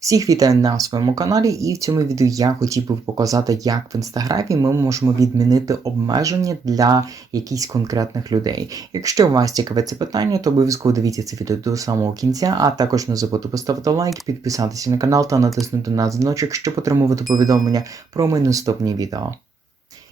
Всіх вітаю на своєму каналі, і в цьому відео я хотів би показати, як в інстаграмі ми можемо відмінити обмеження для якихось конкретних людей. Якщо вас цікаве це питання, то обов'язково дивіться це відео до самого кінця, а також не забудьте поставити лайк, підписатися на канал та натиснути на дзвіночок, щоб отримувати повідомлення про мої наступні відео.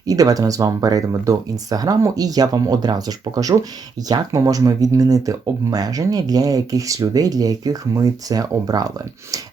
І давайте ми з вами перейдемо до інстаграму, і я вам одразу ж покажу, як ми можемо відмінити обмеження для якихось людей, для яких ми це обрали.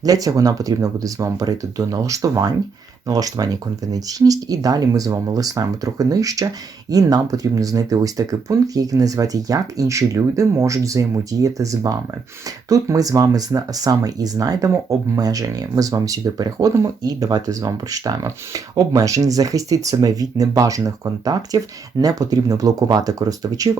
Для цього нам потрібно буде з вами перейти до налаштувань, налаштування конфіденційність, і далі ми з вами листаємо трохи нижче, і нам потрібно знайти ось такий пункт, який називається Як інші люди можуть взаємодіяти з вами. Тут ми з вами саме і знайдемо обмеження. Ми з вами сюди переходимо і давайте з вами прочитаємо. Обмежень захистіть себе від небажаних контактів, не потрібно блокувати користувачів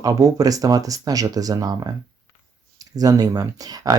або переставати стежити за нами. За ними.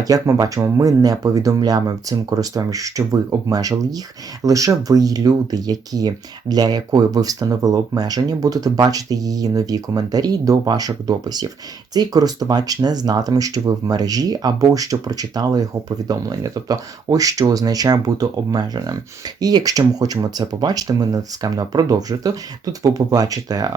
Як ми бачимо, ми не повідомляємо цим користувачам, що ви обмежили їх. Лише ви, люди, які, для якої ви встановили обмеження, будете бачити її нові коментарі до ваших дописів. Цей користувач не знатиме, що ви в мережі або що прочитали його повідомлення. Тобто, ось що означає бути обмеженим. І якщо ми хочемо це побачити, ми натискаємо на продовжити. Тут ви побачите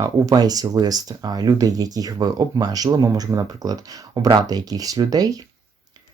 увесь лист людей, яких ви обмежили. Ми можемо, наприклад, обрати якихось людей.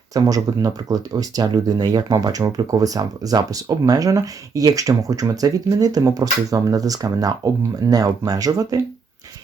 Це може бути, наприклад, ось ця людина, як ми бачимо, обліковий запис обмежено. І якщо ми хочемо це відмінити, ми просто з вами натискаємо на об... не обмежувати.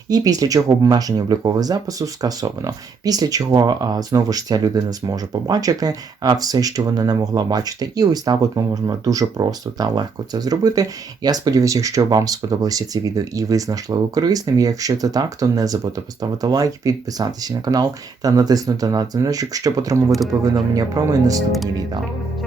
І після чого обмеження облікового запису скасовано. Після чого знову ж ця людина зможе побачити все, що вона не могла бачити. І ось так от ми можемо дуже просто та легко це зробити. Я сподіваюся, що вам сподобалося це відео і ви знайшли його корисним. Якщо це так, то не забудьте поставити лайк, підписатися на канал та натиснути на дзвіночок, щоб отримувати повідомлення про мої наступні відео.